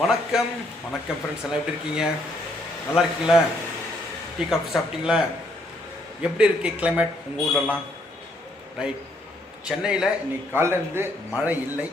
வணக்கம். வணக்கம் ஃப்ரெண்ட்ஸ் எல்லாம் எப்படி இருக்கீங்க? நல்லா இருக்கீங்களா? டீ காஃபி சாப்பிட்டீங்களா? எப்படி இருக்கு கிளைமேட் உங்கள் ஊர்லலாம்? ரைட் சென்னையில் இன்னைக்கு காலையிலேருந்து மழை இல்லை.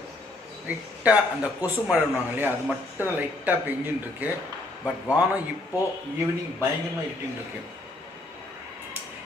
லைட்டாக அந்த கொசு மழைன்னுவாங்க இல்லையா? அது மட்டும் தான் லைட்டாக பெஞ்சுன்னு இருக்கு. பட் வானம் இப்போது ஈவினிங் பயங்கரமாக இருட்டின்னு இருக்கு.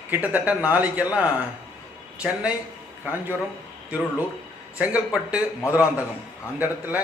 கிட்டத்தட்ட நாளைக்கெல்லாம் சென்னை காஞ்சிபுரம் திருவள்ளூர் செங்கல்பட்டு மதுராந்தகம். அந்த இடத்துல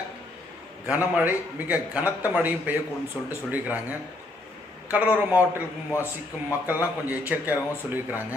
கனமழை மிக கனத்த மழையும் பெய்யக்கூடும் சொல்லிட்டு சொல்லியிருக்கிறாங்க. கடலோர மாவட்டத்தில் வசிக்கும் மக்கள்லாம் கொஞ்சம் எச்சரிக்கையாகவும் சொல்லியிருக்கிறாங்க.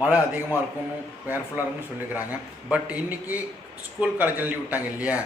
மழை அதிகமாக இருக்கும்னு கேர்ஃபுல்லாக இருக்கும்னு சொல்லியிருக்கிறாங்க. பட் இன்றைக்கி ஸ்கூல் காலேஜில் லீவ் விட்டாங்க இல்லையா?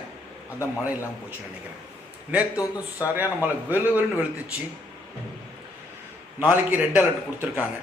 அந்த மழை இல்லாமல் போச்சுன்னு நினைக்கிறேன். நேற்று வந்து சரியான மழை வெளு வெளுன்னு வெளுத்துச்சு. நாளைக்கு ரெட் அலர்ட் கொடுத்துருக்காங்க.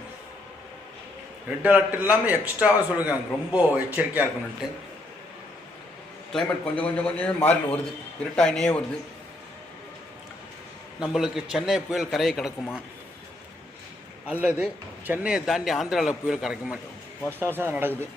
ரெட் அலர்ட் இல்லாமல் எக்ஸ்ட்ராவாக சொல்லியிருக்காங்க ரொம்ப எச்சரிக்கையாக இருக்கணுன்ட்டு கிளைமேட் கொஞ்சம் கொஞ்சம் கொஞ்சம் மாறின்னு வருது. இருட்டாயினே வருது. நம்மளுக்கு சென்னை புயல் கரையை கிடக்குமா? அல்லது சென்னையை தாண்டி ஆந்திராவில் புயல் கிடைக்க மாட்டோம்? வருஷம் வருஷம் அது நடக்குது.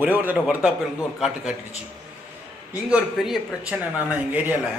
ஒரே ஒரு தடவை வர்தா புயல் வந்து ஒரு காட்டு காட்டிடுச்சு. இங்கே ஒரு பெரிய பிரச்சனை என்னன்னா எங்கள் ஏரியாவில்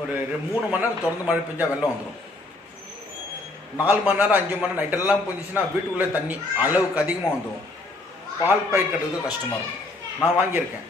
ஒரு மூணு மணி நேரம் தொடர்ந்து மழை பெஞ்சால் வெள்ளம் வந்துடும் நாலு மணி நேரம் அஞ்சு மணி நேரம் நைட்டெல்லாம் பொஞ்சிச்சுன்னா வீட்டுக்குள்ளே தண்ணி அளவுக்கு அதிகமாக வந்துடும் பால் பயிர் கட்டுறது கஷ்டமாக இருக்கும். நான் வாங்கியிருக்கேன்.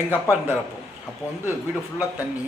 எங்கள் அப்பா இருந்தார் அப்போ. அப்போ வந்து வீடு ஃபுல்லாக தண்ணி.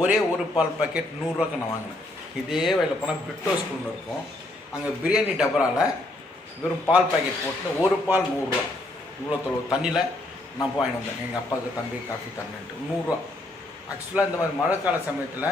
ஒரே ஒரு பால் பாக்கெட் நூறுரூவாக்கு நான் வாங்கினேன். இதே வயலில் போனால் பிட்டோ ஸ்கூல்னு இருக்கும். அங்கே பிரியாணி டபராவில் வெறும் பால் பாக்கெட் போட்டு ஒரு பால் நூறுரூவா. இவ்வளோ தொழில் தண்ணியில் நான் போய் வாங்கிட்டு வந்தேன். எங்கள் அப்பாவுக்கு தம்பி காஃபி தரணுன்ட்டு நூறுரூவா. ஆக்சுவலாக இந்த மாதிரி மழைக்கால சமயத்தில்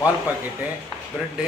பால் பாக்கெட்டு ப்ரெட்டு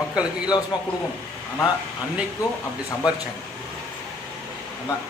மக்களுக்கு இலவசமாக கொடுக்கணும். ஆனால் அன்னைக்கும் அப்படி சம்பாரித்தாங்க அதான்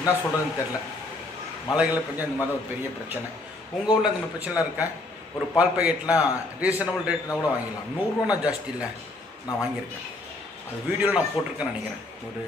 என்ன சொல்கிறதுன்னு தெரில மலைகளை கொஞ்சம் இந்த மாதிரி ஒரு பெரிய பிரச்சனை. உங்கள் ஊரில் மாதிரி பிரச்சனைலாம் இருக்கா? ஒரு பால் பாக்கெட்லாம் ரீசனபிள் ரேட்னா கூட வாங்கிடலாம். நூறுரூவா ஜாஸ்தி இல்லை. நான் வாங்கியிருக்கேன். அது வீடியோவில் நான் போட்டிருக்கேன்னு நினைக்கிறேன். ஒரு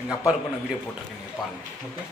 எங்கள் அப்பா இருக்கும் நான் வீடியோ போட்டிருக்கேன். நீங்கள் பாருங்கள் ஓகே.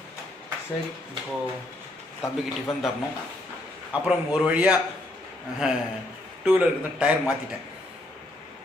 சரி இப்போது தம்பிக்கு டிஃபன் தரணும். அப்புறம் ஒரு வழியாக டூ வீலருக்கு டயர் மாற்றிட்டேன்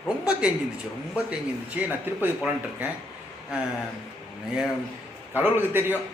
ரொம்ப தேங்கி இருந்துச்சு ரொம்ப தேங்கி இருந்துச்சு. நான் திருப்பதி போகலான்ட்டு இருக்கேன். கடவுளுக்கு தெரியும்.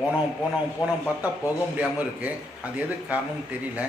போனோம் போனோம் போனோம் பார்த்தா போக முடியாமல் இருக்குது அது எது காரணம்னு தெரியல.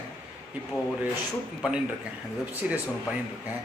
இப்போது ஒரு ஷூட் பண்ணிட்டுருக்கேன். அந்த வெப் சீரிஸ் ஒன்று பண்ணிட்டுருக்கேன்.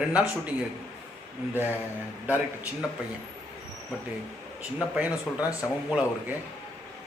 ரெண்டு நாள் ஷூட்டிங் இருக்குது இந்த டைரக்டர் சின்ன பையன். பட்டு சின்ன பையனை சொல்கிறேன் செம மூளை அவருக்கு.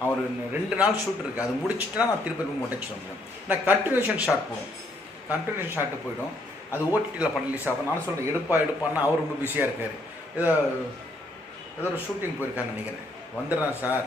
அவர் ரெண்டு நாள் ஷூட் இருக்குது அது முடிச்சிட்டுனா நான் திருப்பதி போய் மொட்டைச்சு வந்துடுவேன் நான் கண்டினியூஷன் ஷாட் போடும். கண்டினியூஷன் ஷாட்டு போயிடும். அது ஓடிடியில் பண்ண ரிலீஸ் ஆகும். நானும் சொல்கிறேன் எடுப்பா எடுப்பான்னா அவர் ரொம்ப பிஸியாக இருக்கார். ஏதோ ஏதோ ஒரு ஷூட்டிங் போயிருக்காங்க நினைக்கிறேன். வந்துடுறேன் சார்.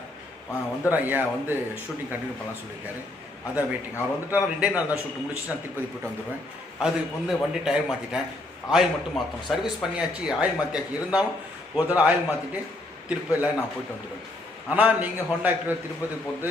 வந்துடுறேன் ஐயா வந்து ஷூட்டிங் கண்டினியூ பண்ணலாம் சொல்லியிருக்காரு. அதான் வெயிட்டிங் அவர் வந்துட்டாலும் ரெண்டே நாள் தான் ஷூட் முடிச்சு நான் திருப்பதி போயிட்டு வந்துடுவேன் அதுக்கு வந்து வண்டி டயர் மாற்றிட்டேன் ஆயில் மட்டும் மாற்றணும் சர்வீஸ் பண்ணியாச்சு ஆயில் மாற்றியாச்சு இருந்தாலும் ஒரு தடவை ஆயில் மாற்றிட்டு திருப்பதியில் நான் போயிட்டு வந்துடுவேன் ஆனால் நீங்கள் ஹோண்டா ஆக்டிவா திருப்பதி போது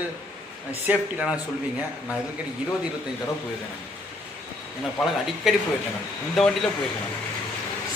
சேஃப்டி இல்லைனா சொல்வீங்க நான் இதுக்கு இருபது இருபத்தஞ்சி தடவை போயிருக்கேன் நான். எனக்கு பழங்க அடிக்கடி போயிருக்கேன் நான். இந்த வண்டியில் போயிருக்கேன் நான்.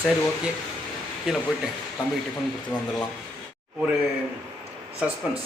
சரி ஓகே. கீழே போயிட்டு தம்பிக்கு டிஃபன் கொடுத்து வந்துடலாம். ஒரு சஸ்பென்ஸ்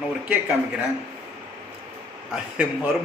நான் ஒரு கேக் காமிக்கிறேன். அது அது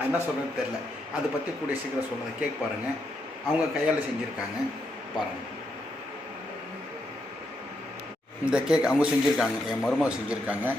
என்ன சொல்கிறேன்னு தெரில அதை பற்றி கூடிய சீக்கிரம் சொல்லுங்கள் கேக் பாருங்கள் அவங்க கையால் செஞ்சுருக்காங்க. பாருங்கள் இந்த கேக் அவங்க செஞ்சுருக்காங்க. என் மருமக செஞ்சுருக்காங்க.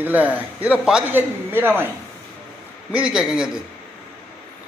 இதில் இதில் பாதி கேக் மீறாமை. மீதி கேக்குங்க இது.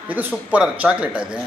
இது சூப்பராக சாக்லேட்டா இது.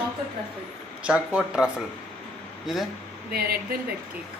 சாக்கோ ட்ரஃபிள் இது? cake.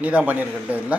நீ தான் பண்ணியிருக்கிறது இல்லை?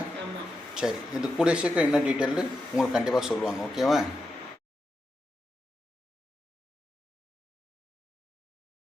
சரி இது கூடிய சீக்கிரம் என்ன டீட்டெயிலு உங்களுக்கு கண்டிப்பாக சொல்லுவாங்க ஓகேவா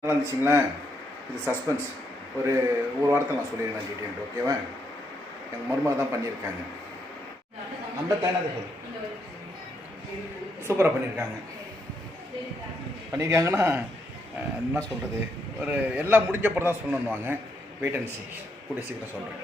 நல்லா இருந்துச்சுங்களா? இது சஸ்பென்ஸ் ஒரு ஒரு வாரத்தில் நான் சொல்லிடுறேன் டீட்டெயில் ஓகேவா எங்கள் மருமக தான் பண்ணியிருக்காங்க. அந்த தேனாது சூப்பராக பண்ணியிருக்காங்க. பண்ணியிருக்காங்கன்னா என்ன சொல்கிறது ஒரு எல்லாம் முடிஞ்சப்பறம் தான் சொல்லணுன்னுவாங்க வெயிட் அண்ட் சி கூடிய சீக்கிரம் சொல்கிறேன்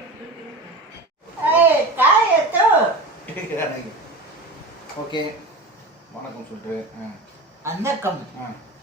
ஓகே. வணக்கம் சொல்லிட்டு வணக்கம்.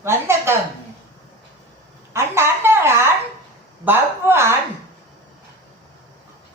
வணக்கம். அண்ணா அண்ணன் பகவான்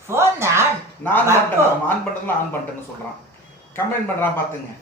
ஃபோன் நான் நான். பண்ணிட்டேன் ஆன் பண்ணுறதுல ஆன் பண்ணிட்டேன்னு சொல்கிறான் கம்ப்ளைண்ட் பண்ணுறான் பார்த்துங்க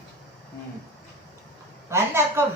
வணக்கம்.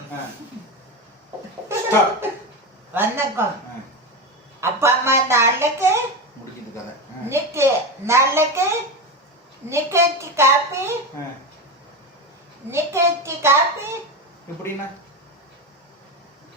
வணக்கம். அப்பா அம்மா நாளைக்கு முடிக்குது கதை. நிக்கு நாளைக்கு நிகழ்த்தி காப்பி நிகழ்த்தி காப்பி எப்படின்னா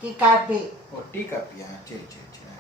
டீ காப்பி ஓ டீ காப்பியா சரி சரி சரி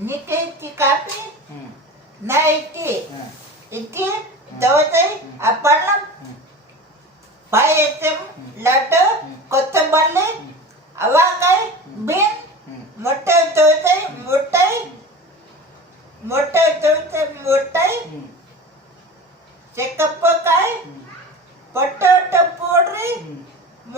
நிகழ்த்தி காப்பி நைட்டி இட்லி தோசை அப்பளம் பாயசம் லட்டு கொத்தமல்லி அவாக்காய் பீன்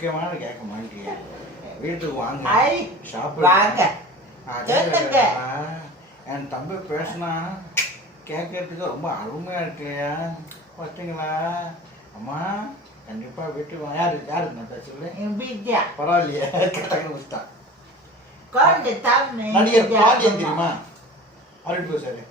முக்கியமான கேட்க மாட்டேன் வீட்டுக்கு வாங்க. வாங்க. என் தம்பி பேசினா கேட்கறதுக்கு ரொம்ப அருமையா இருக்கையா பார்த்தீங்களா அம்மா கண்டிப்பா வீட்டுக்கு வா யாரு யாரு நான் வித்யா பரவாயில்லையே. கரெக்டாக வச்சுட்டான் நடிகர் பாண்டியன் தெரியுமா? அருள் பேசாரு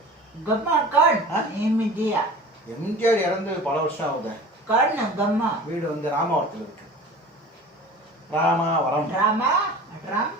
கம்மா? இமிதியா எம்ஜிஆர் இறந்து பல வருஷம் ஆகுது. கொண்ணு கம்மா. வீடு வந்து ராமாவரத்தில் இருக்கு. ராமாவரம் ராமா ராம்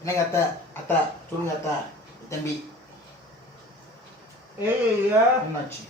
என்னங்க அத்தா? அத்தா சொல்லுங்க அத்தா தம்பி. ஐயோ என்னாச்சு?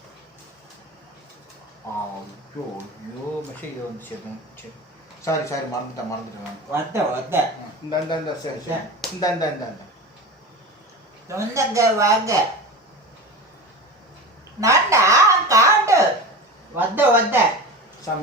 ஐயோ ஐயோ மெசேஜ் வந்து சரி சரி. சாரி சாரி மறந்துட்டேன் மறந்துட்டேன் வத்த வத்த இந்த இந்த இந்த சரி சரி. இந்த இந்த இந்த இந்த. சொந்தங்க வாங்க. நான்டா காடு வந்த வந்த.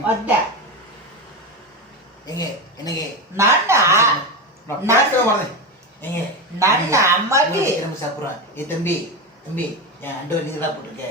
வந்த. எங்க எனக்கு நானா நான் வரேன் எங்க நான் அம்மாக்கு. திரும்ப சாப்பிட்றேன். ஏ தம்பி தம்பி என் அண்டோ நீங்கள் தான் போட்டிருக்க.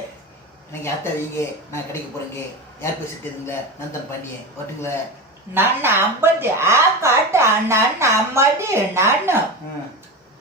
எனக்கு யார் நான் கடைக்கு போகிறேங்க யார் பேசிட்டுருங்களா நான் தான் பாண்டியன். வரட்டுங்களா? நான் அம்பது ஆ காட்டு. நான் அம்மாடி நான்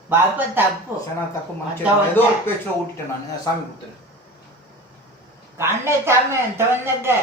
பாப்பா தப்பு. நான் தப்பு மனுஷன் ஏதோ ஒரு பேச்சில் ஓட்டிட்டேன் நான். சாமி கொடுத்துரு கண்ணை சாமி தோணுங்க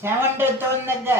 செவன்ட்டு தோணுங்க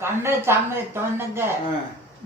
கண்ணு தமிழ் தோணுங்க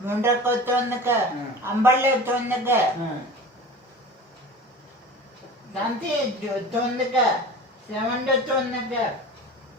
முண்டக்கோ தோணுங்க அம்பல்ல தோணுங்க நந்தி தோணுங்க செவண்ட தோணுங்க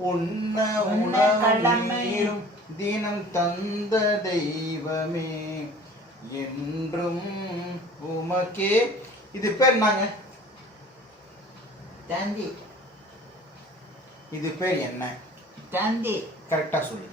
உன்ன உணவீரும் தினம் தந்த தெய்வமே. என்றும் உமக்கே. இது பேர் என்னங்க? தந்தி. இது பேர் என்ன? தந்தி. கரெக்டா சொல்லு.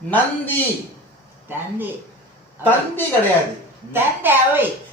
நந்தி. தந்தி. தந்தி கிடையாது. தந்தாவை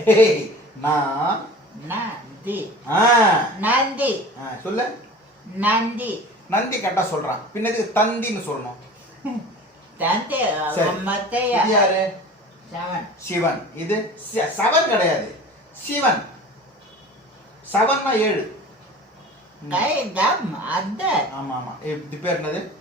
நான் நந்தி. நந்தி. சொல்லு. நந்தி. நந்தி கரெக்டா சொல்றான். பின்னதுக்கு தந்தின்னு சொல்லணும்? தந்தி யாரு? சிவன். இது சவன் கிடையாது. சிவன். சவன்னா ஏழு. ஆமா ஆமா. இது பேர் என்னது?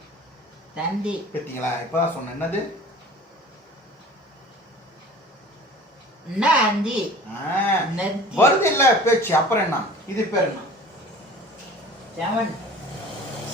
தந்தி. பார்த்தீங்களா இப்போ தான் சொன்னேன். என்னது? நந்தி. வருது இல்ல பேச்சு. அப்புறம் என்ன? இது பேர் என்ன? செவன்.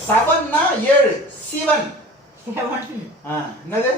செவன்னா ஏழு. சிவன். என்னது?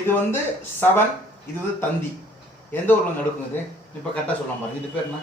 இது வந்து செவன் இது வந்து தந்தி. எந்த ஊர்ல நடக்கும் இது இப்ப கரெக்டா சொல்லலாம் பாருங்க இது பேர் என்ன?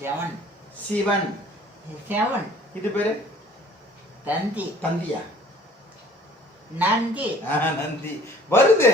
செவன். சிவன். செவன். இது பேரு? தந்தி. தந்தியா? நந்தி. நந்தி. வருது.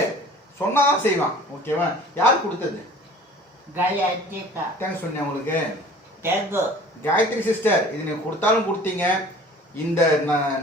சொன்னாதான் செய்வான். ஓகேவா? யார் கொடுத்தது? காயத்ரிகா தேங்க்ஸ் சொன்னேன் உங்களுக்கு? தேங்கு காயத்ரி சிஸ்டர் இது நீங்கள் கொடுத்தாலும் கொடுத்தீங்க. இந்த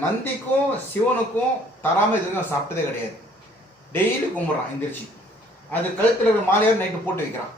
நந்திக்கும் சிவனுக்கும் தராமல் இது சாப்பிட்டதே கிடையாது. டெய்லி கும்பிட்றான் எந்திரிச்சு. அது கழுத்தில் இருக்கிற மாலையார் நைட்டு போட்டு வைக்கிறான்.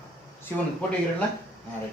சிவனுக்கு போட்டு வைக்கிறீங்களா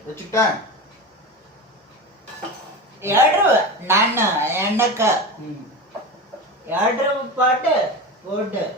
வச்சுக்கிட்டேன். நான் எனக்கு. யாரும் பாட்டு? போட்டு.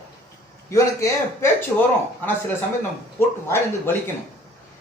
இவனுக்கு பேச்சு வரும். ஆனால் சில சமயம் நம்ம போட்டு வாயிலிருந்து வலிக்கணும்.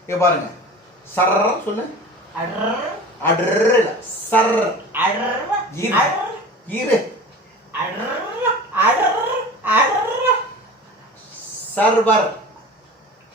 இப்போ பாருங்க. சர்றன்னு சொல்லு. அடர். அடர் இல்லை. சர். அடர். இரு. இரு. அடர். அடர். அடர். சர்வர்.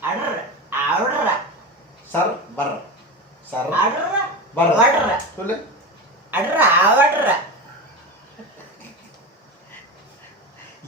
அடர். அடர். சர்வர் சர் அடர். வர. சொல்லு. அடர். அடர்.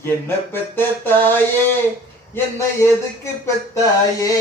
என்ன பெத்த தாயே? என்ன எதுக்கு பெத்தாயே?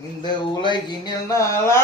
இந்த உலகினில் நாளா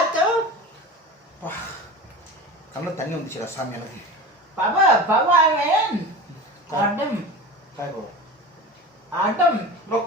அத்து. கண்ணு தண்ணி வந்துச்சுடா சாமி எனக்கு. பாபா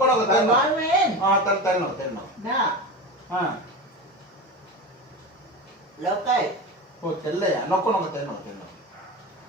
தண்ணி வேன் ஆ. லோக்கல் ஓ தெரியலையா நோக்கம் நம்ம தெரியணும் தெரியணும்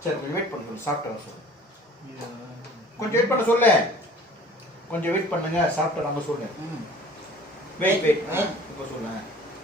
சரி கொஞ்சம் வெயிட் பண்ணுங்க. சாப்பிட்டு சொல்லு. கொஞ்சம் வெயிட் பண்ண சொல்லு. கொஞ்சம் வெயிட் பண்ணுங்க. சாப்பிட்டு நம்ம சொல்லு. வெயிட் வெயிட் இப்போ சொல்லு.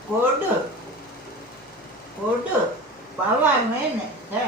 கொடு போடு. பவா மீன் ஆ.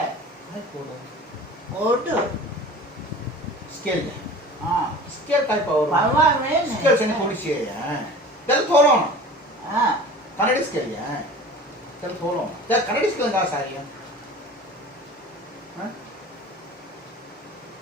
கொடு ಸ್ಕೇಲ್ ಸ್ಕೇಲ್ ಟೈಪ್ ಅವರು ಸ್ಕೇಲ್ ಸಣ್ಣ ಪೊಲೀಸ್ ಎಲ್ಲ ತೋರೋಣ ಕನ್ನಡ ಸ್ಕೇಲ್ಯಾ ಚಲ ತೋಲೋ ಚಲ ಕನ್ನಡಿಸ್ಕೊಂಡ ಸಾರಿಯ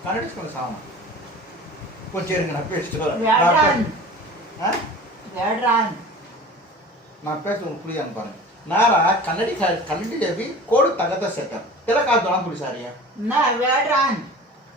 ಕನ್ನಡಿಸ್ಕೊಂಡ ಸಾಮ ಕೊಂಚ ಇರುಂಗ ನಾ ಪೇಸ್ಟ್ வேடுறான் நான் பேசுறது புரியாதுன்னு பாருங்க. நாரா கன்னடி சாரி கன்னடி தேவி கோடு தகத்த செட்டார் தெல காத்து தான் புடி சாரியா நான் வேடுறான்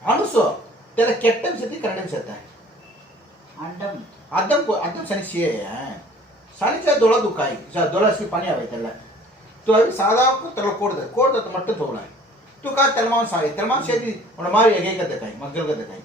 அனுசோ. தெல கெட்டம் செட்டி கன்னடம் செட்டார் அண்டம். அதம் அதம் சனி சியே? சனி சே தொலை துக்காய். தொலை சி பணியா வைத்தல சாதா தொலை கூடுதல் கூடுதத்தை மட்டும் தோணாய் தூக்கா தெலமான் சாய் தெலமான் சேர்த்து உன மாதிரி எகை கதை காய் மக்கள் கதை காய்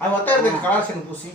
அவன் ஒத்த இருக்க கலாரசன் பூசி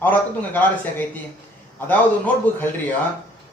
ಅವ್ರ ಹತ್ರ ತುಂಗ ಕಲಾರಸಿ ಆಗೈತಿ ಅದಾವುದು ನೋಟ್ಬುಕ್ ಹಲ್ರಿಯ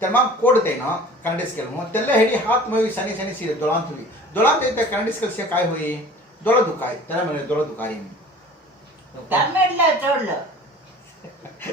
ತೆಮ್ಮ ಕೋಡ್ತೇನ ಕನ್ನಡಿಸ್ಕೆಲ್ಮು ತೆಲ್ಲ ಹೇಳಿ ಹಾತ್ ಮೈ ಸನಿ ಸನಿ ಸೀರೆ ದೊಳಾಂತ ಹುಯಿ ದೊಳಾಂತ ಐತೆ ಕನ್ನಡಿಸ್ಕೆಲ್ಸಿಯ ಕಾಯಿ ಹುಯಿ ದೊಳದು ಕಾಯಿ ತೆಲ ಮನೆ ದೊಳದು ಕಾಯಿ ತಮಿಳ್ಲ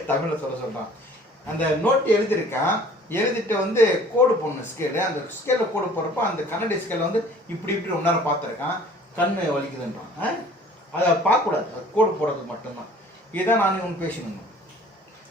ತಮಿಳು சொல்ல சொல்றான் அந்த நோட் எழுதியிருக்கான். எழுதிட்டு வந்து கோடு போடணும் ஸ்கேலு அந்த ஸ்கேலில் கோடு போடுறப்ப அந்த கன்னடி ஸ்கேலில் வந்து இப்படி இப்படி ஒன்றா பார்த்துருக்கான். கண்ணு வலிக்குதுன்றான். ஆ? அதை பார்க்கக்கூடாது. அது கோடு போடுறதுக்கு மட்டும்தான். இதுதான் நான் ஒன்று பேசணுங்க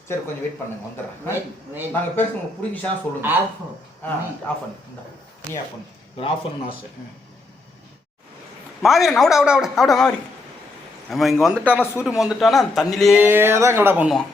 சரி கொஞ்சம் வெயிட் பண்ணுங்க. வந்துடுறேன். நாங்கள் பேச உங்களுக்கு புரிஞ்சுச்சா சொல்லுங்க. ஆஃப் பண்ணு. இந்தா. நீ ஆஃப் பண்ணு. ஒரு ஆஃப் பண்ணு ஆசை. மாவீரன் அவட அவட அவட அவட மாவரி அவன் இங்கே வந்துட்டானா சூரியன் வந்துட்டானா அந்த தண்ணியிலே தான் கடை பண்ணுவான்.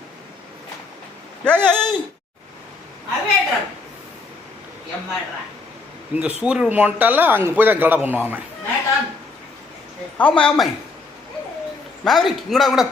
ஏய் ஏய் இங்கே சூரியன் மோன்ட்டால அங்கே போய் தான் கடை பண்ணுவான் ஆமா ஆமா ஆமாம் மேவரிக் இங்கடா இங்கடா.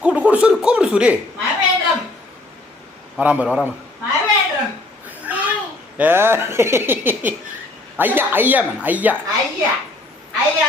கூப்பிடு கூப்பிடு சூரிய கூப்பிடு சூரிய. வராம பாரு வராம ஐயா ஐயா மேன் ஐயா. ஐயா. ஐயா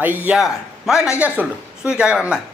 ஐயா. மகன் ஐயா சொல்லு. சூரிய கேட்குறான்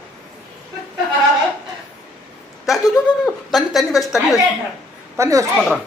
தண்ணி தண்ணி வச்சு தண்ணி வச்சு. தண்ணி வச்சு பண்ணுறான்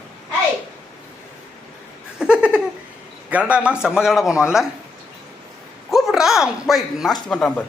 கரடானா செம்ம கரடா பண்ணுவான்ல. கூப்பிட்றா அவன் போய் நாஸ்தி பண்ணுறான் பாரு.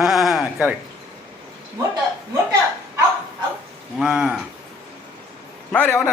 ஆ கரெக்ட் ஆ மாதிரி அவன்